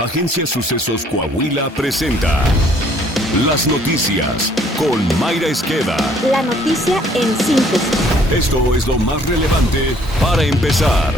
Agencia Sucesos Coahuila presenta Las Noticias con Mayra Esqueda. La noticia en síntesis. Esto es lo más relevante para empezar.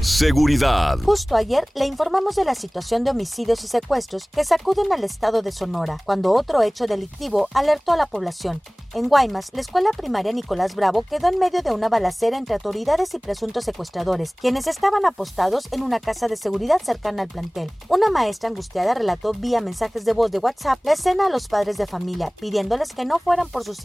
Seguridad. Justo ayer le informamos de la situación de homicidios y secuestros que sacuden al estado de Sonora, cuando otro hecho delictivo alertó a la población. En Guaymas, la escuela primaria Nicolás Bravo quedó en medio de una balacera entre autoridades y presuntos secuestradores, quienes estaban apostados en una casa de seguridad cercana al plantel. Una maestra angustiada relató vía mensajes de voz de WhatsApp la escena a los padres de familia, pidiéndoles que no fueran por sus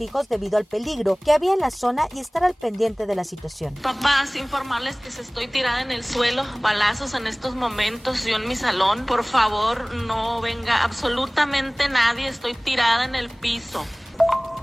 hijos debido al peligro que había en la zona y estar al pendiente de la situación. Papás, informarles que se estoy tirada en el suelo, balazos en estos momentos, yo en mi salón. Por favor, no venga absolutamente nadie, estoy tirada en el piso.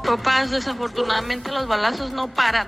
Papás, desafortunadamente los balazos no paran.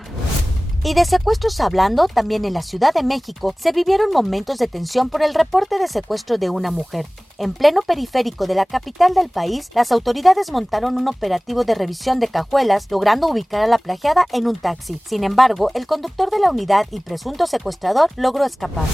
Y de secuestros hablando, también en la Ciudad de México se vivieron momentos de tensión por el reporte de secuestro de una mujer. En pleno periférico de la capital del país, las autoridades montaron un operativo de revisión de cajuelas, logrando ubicar a la plagiada en un taxi. Sin embargo, el conductor de la unidad y presunto secuestrador logró escapar.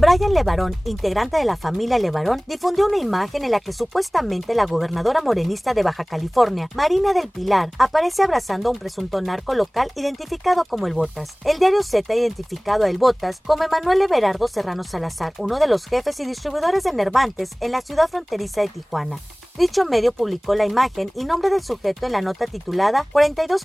Brian Levarón, integrante de la familia Levarón, difundió una imagen en la que supuestamente la gobernadora morenista de Baja California, Marina del Pilar, aparece abrazando a un presunto narco local identificado como el Botas. El diario Z ha identificado a el Botas como Emanuel Everardo Serrano Salazar, uno de los jefes y distribuidores de Nervantes en la ciudad fronteriza de Tijuana. Dicho medio publicó la imagen y nombre del sujeto en la nota titulada 42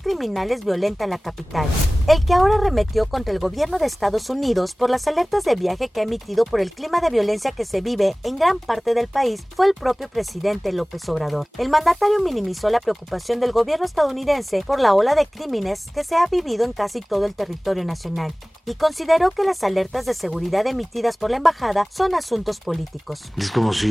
criminales violentan la capital, el que ahora remetió contra el gobierno de Estados Unidos por las alertas de viaje que ha emitido por el clima de violencia que se vive en gran parte del país fue el propio presidente López Obrador. El mandatario minimizó la preocupación del gobierno estadounidense por la ola de crímenes que se ha vivido en casi todo el territorio nacional y consideró que las alertas de seguridad emitidas por la embajada son asuntos políticos. Es como si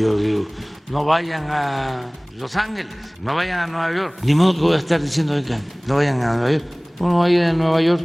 yo digo, no vayan a los Ángeles, no vayan a Nueva York. Ni modo que voy a estar diciendo, oigan, no vayan a Nueva York. ¿Cómo va a ir a Nueva York?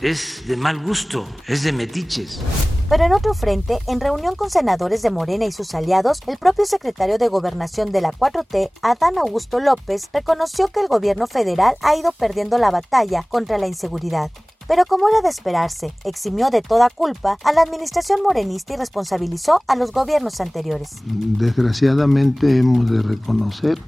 Es de mal gusto, es de metiches. Pero en otro frente, en reunión con senadores de Morena y sus aliados, el propio secretario de Gobernación de la 4T, Adán Augusto López, reconoció que el gobierno federal ha ido perdiendo la batalla contra la inseguridad pero como era de esperarse, eximió de toda culpa a la administración morenista y responsabilizó a los gobiernos anteriores. Desgraciadamente hemos de reconocer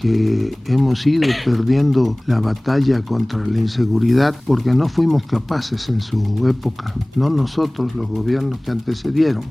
que hemos ido perdiendo la batalla contra la inseguridad porque no fuimos capaces en su época, no nosotros los gobiernos que antecedieron.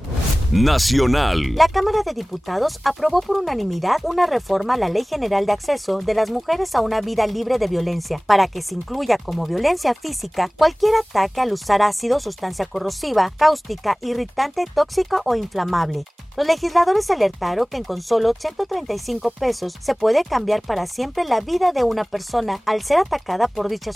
Nacional. La Cámara de Diputados aprobó por unanimidad una reforma a la Ley General de Acceso de las Mujeres a una Vida Libre de Violencia, para que se incluya como violencia física cualquier ataque al usar ácido, sustancia corrosiva, cáustica, irritante, tóxica o inflamable. Los legisladores alertaron que con solo 135 pesos se puede cambiar para siempre la vida de una persona al ser atacada por dichas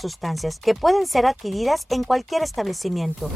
sustancias, que pueden ser adquiridas en cualquier establecimiento.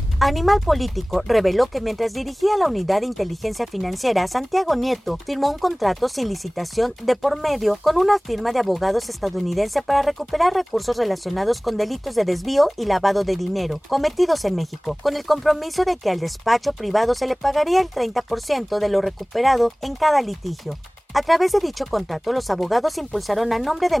Animal Político reveló que mientras dirigía la unidad de inteligencia financiera, Santiago Nieto firmó un contrato sin licitación de por medio con una firma de abogados estadounidense para recuperar recursos relacionados con delitos de desvío y lavado de dinero cometidos en México, con el compromiso de que al despacho privado se le pagaría el 30% de lo recuperado en cada litigio. A través de dicho contrato, los abogados impulsaron a nombre de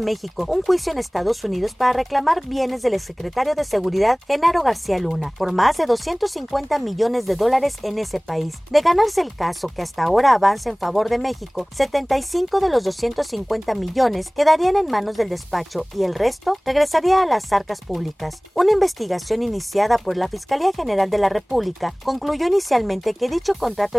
México un juicio en Estados Unidos para reclamar bienes del exsecretario de Seguridad Genaro García Luna por más de 250 millones de dólares en ese país. De ganarse el caso, que hasta ahora avanza en favor de México, 75 de los 250 millones quedarían en manos del despacho y el resto regresaría a las arcas públicas. Una investigación iniciada por la Fiscalía General de la República concluyó inicialmente que dicho contrato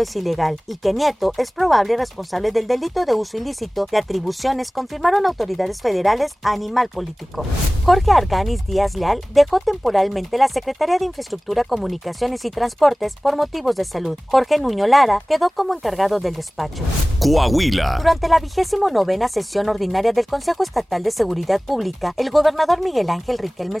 es ilegal y que Nieto es probable responsable del delito de uso ilícito de atribuciones confirmaron autoridades federales a Animal Político. Jorge Arganis Díaz Leal dejó temporalmente la Secretaría de Infraestructura, Comunicaciones y Transportes por motivos de salud. Jorge Nuño Lara quedó como encargado del despacho. Coahuila. Durante la vigésimo novena sesión ordinaria del Consejo Estatal de Seguridad Pública, el gobernador Miguel Ángel Riquelme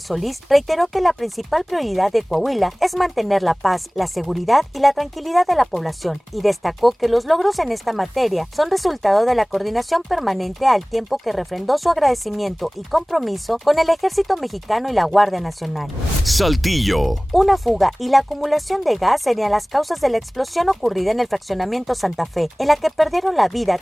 Solís reiteró que la principal prioridad de Coahuila es mantener la paz, la seguridad y la tranquilidad de la población y destacó que los logros en esta materia son resultado de la coordinación permanente al tiempo que refrendó su agradecimiento y compromiso con el ejército mexicano y la Guardia Nacional. Saltillo. Una fuga y la acumulación de gas serían las causas de la explosión ocurrida en el fraccionamiento Santa Fe, en la que perdieron la vida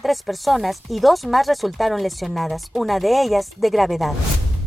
tres personas y dos más resultaron lesionadas, una de ellas de gravedad.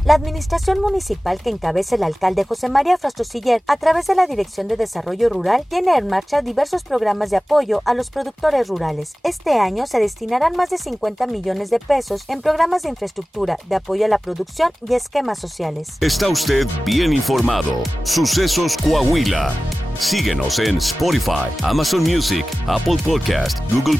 La administración municipal que encabeza el alcalde José María Frastrosiller, a través de la Dirección de Desarrollo Rural, tiene en marcha diversos programas de apoyo a los productores rurales. Este año se destinarán más de 50 millones de pesos en programas de infraestructura, de apoyo a la producción y esquemas sociales. Está usted bien informado. Sucesos Coahuila. Síguenos en Spotify, Amazon Music, Apple Podcast, Google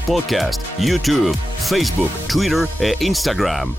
Podcast, YouTube, Facebook, Twitter e Instagram.